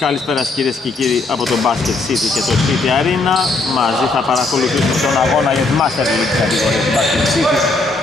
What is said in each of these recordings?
Καλησπέρα κυρίες και κύριοι από το Basket City και το City Arena. Μαζί θα παρακολουθήσουμε τον αγώνα για τη Master League κατηγορία του Basket City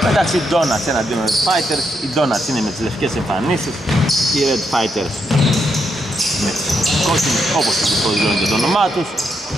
μεταξύ Donuts εναντίον Red Fighters. Οι Donuts είναι με τις λευκές εμφανίσεις, οι Red Fighters με τις κόκκινες όπως το δηλώνει το όνομά τους.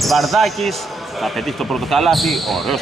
Βαρδάκης θα πετύχει το πρώτο καλάθι, ωραίος.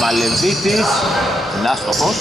Μαλεβίτης, νάστοχος.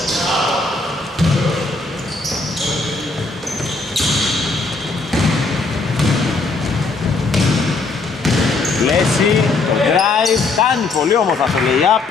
Λέση, drive, κάνει πολύ όμορφα το lay-up.